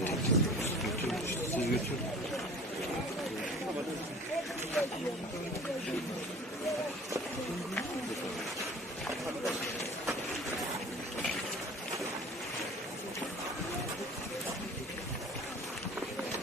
Var. Siz götür.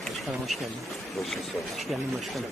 Başkanım hoş geldin. Hoş geldin başkanım.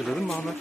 Mi Ahmet?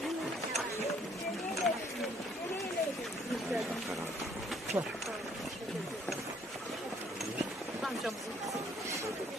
Amcamızın kızı.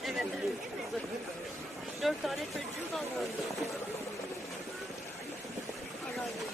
Evet, evet. kızı. Dört tane çocuğu var.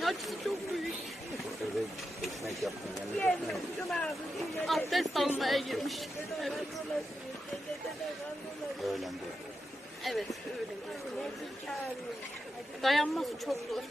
Yaşlısı çok büyük. Almaya girmiş. Evet. Evet, öyle. Dayanması çok zor.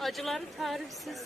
Acıları tarifsiz.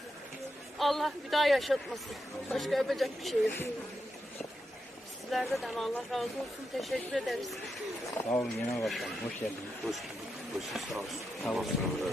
Allah bir daha yaşatmasın. Başka yapacak bir şey yok. Sizlerden Allah razı olsun. Teşekkür ederiz. Sağ olun Genel Başkanım. Hoş geldiniz. Hoş Hoş sağ olsun. Sağ olun.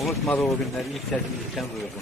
Unutmadı o günleri. İlk sesimizi sen duyurdun.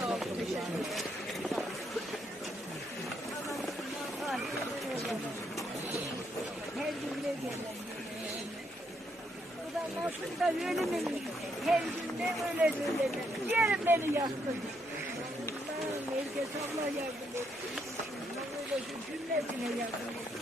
Sağ olun. Teşekkür ederim. Bu da nasıl da ölümün her günde öyle öyle. Yerim beni yaktın. Allah'ım herkes Allah yardım etsin. Allah öyle cümlesine yardım etsin.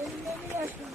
Ölümleri yaktın.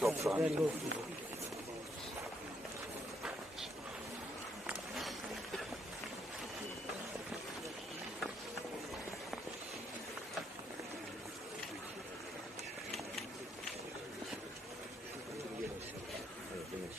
Toprağın.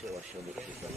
Sağdan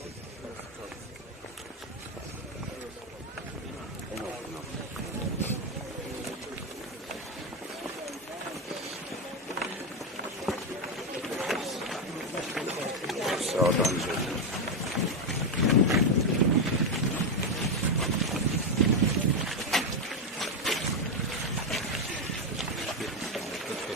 söyle.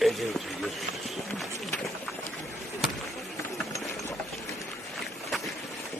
Ecevit'i görüşürüz.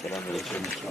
Ecevit sağ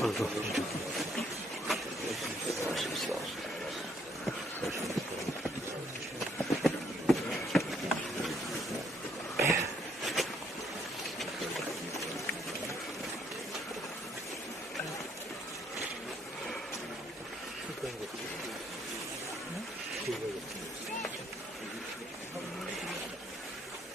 olsun. Başımız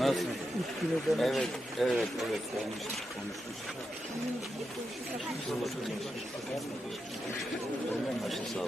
Nasıl? Evet, evet, evet. Gelmiştik, konuşmuştuk.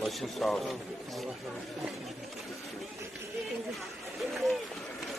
Başın sağ olsun.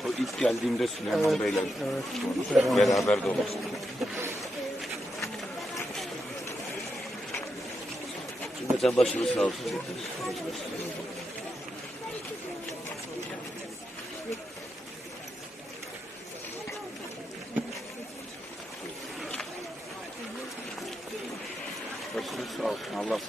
O ilk geldiğimde Süleyman Bey'le konuştuk. Beraber dolaştık. Cümleten başınız sağ olsun. Başınız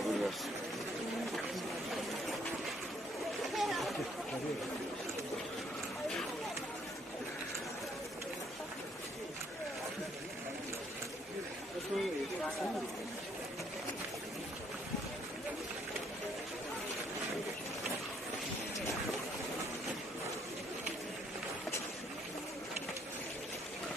olsun. Allah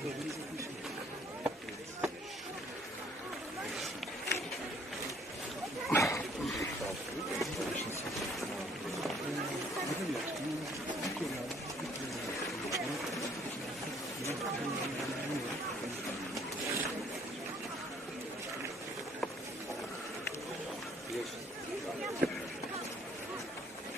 sabır versin.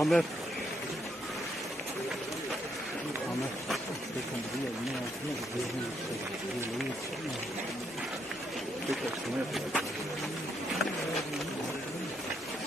Ahmet.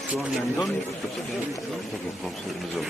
Şu an yanında mı? Tabii komiserimiz var.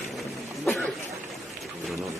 Pardon,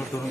pardon.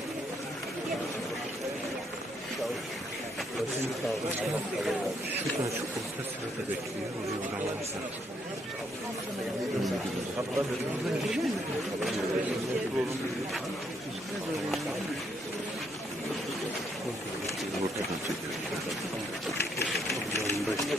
Şu da şu koltukta sırada bekliyor. Oraya uğramamızlar. Ortadan çekiyor.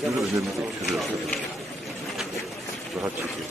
Dur önemli değil. Rahat çekiyor.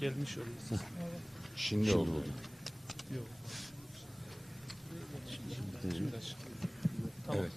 Gelmiş oraya. Şimdi oldu. Evet.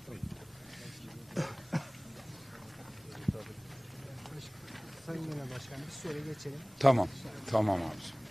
Sayın Genel Başkanım biz şöyle geçelim. Tamam. Tamam abiciğim.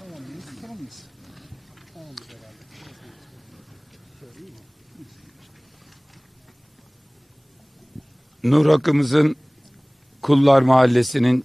Tamam mıyız? Tamam mıyız? Herhalde. Nur Akımızın Kullar Mahallesi'nin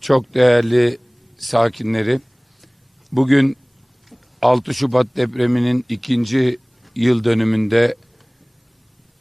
çok değerli sakinleri bugün 6 Şubat depreminin ikinci yıl dönümünde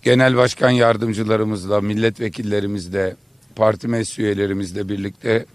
genel başkan yardımcılarımızla, milletvekillerimizle, parti meclis üyelerimizle birlikte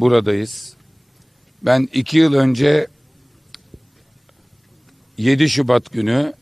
buradayız. Ben iki yıl önce 7 Şubat günü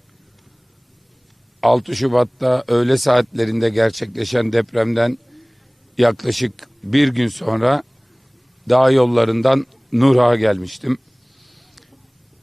6 Şubat'ta öğle saatlerinde gerçekleşen depremden yaklaşık bir gün sonra dağ yollarından Nurha'ya gelmiştim.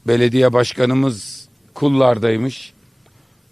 Belediye başkanımız kullardaymış.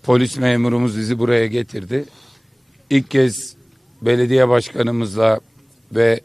Polis memurumuz bizi buraya getirdi. İlk kez belediye başkanımızla ve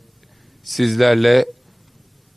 sizlerle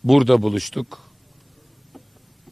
burada buluştuk.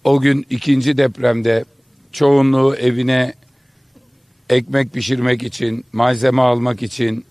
O gün ikinci depremde çoğunluğu evine ekmek pişirmek için, malzeme almak için,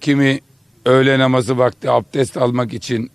kimi öğle namazı vakti abdest almak için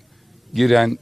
giren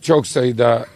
çok sayıda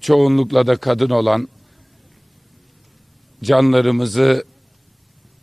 çoğunlukla da kadın olan canlarımızı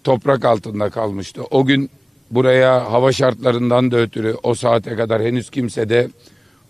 toprak altında kalmıştı. O gün buraya hava şartlarından da ötürü o saate kadar henüz kimse de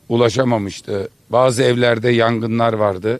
ulaşamamıştı. Bazı evlerde yangınlar vardı.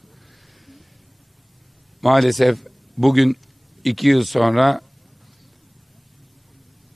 Maalesef bugün iki yıl sonra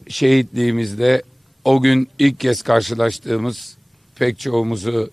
şehitliğimizde o gün ilk kez karşılaştığımız pek çoğumuzu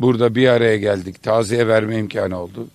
burada bir araya geldik. Taziye verme imkanı oldu.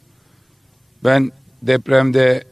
Ben depremde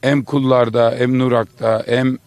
hem Kullar'da hem Nurak'ta hem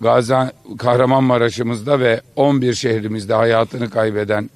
Gazi Kahramanmaraş'ımızda ve 11 şehrimizde hayatını kaybeden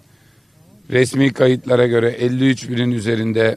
resmi kayıtlara göre 53 binin üzerinde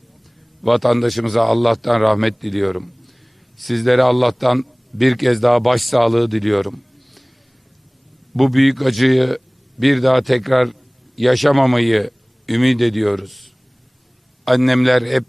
vatandaşımıza Allah'tan rahmet diliyorum. Sizlere Allah'tan bir kez daha başsağlığı diliyorum. Bu büyük acıyı bir daha tekrar yaşamamayı ümit ediyoruz. Annemler hep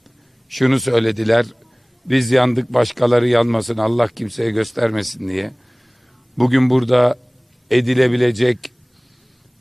şunu söylediler. Biz yandık başkaları yanmasın Allah kimseye göstermesin diye. Bugün burada edilebilecek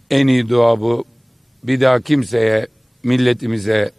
en iyi dua bu. Bir daha kimseye, milletimize,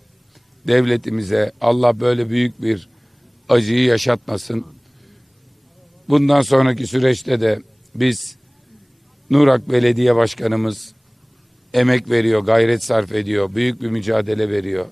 devletimize Allah böyle büyük bir acıyı yaşatmasın. Bundan sonraki süreçte de biz Nurak Belediye Başkanımız emek veriyor, gayret sarf ediyor, büyük bir mücadele veriyor.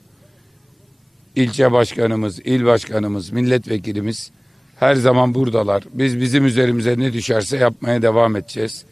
İlçe başkanımız, il başkanımız, milletvekilimiz her zaman buradalar. Biz bizim üzerimize ne düşerse yapmaya devam edeceğiz.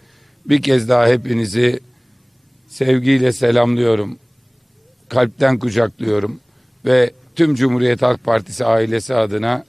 Bir kez daha hepinizi sevgiyle selamlıyorum. Kalpten kucaklıyorum ve tüm Cumhuriyet Halk Partisi ailesi adına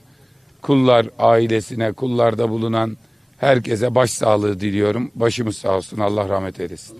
kullar ailesine, kullarda bulunan herkese başsağlığı diliyorum. Başımız sağ olsun. Allah rahmet eylesin.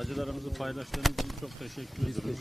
Acılarımızı paylaştığınız için çok teşekkür ederim.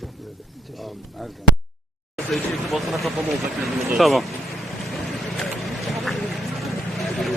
Tamam.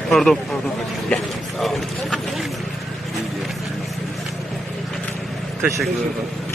Pardon, pardon. Teşekkür ederim.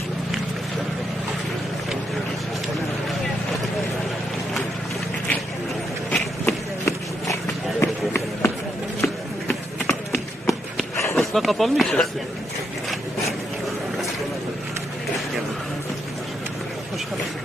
Da kapalı mı içerisi?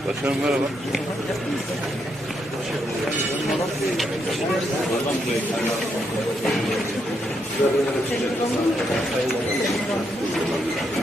Başkanım merhaba.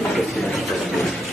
Merhaba.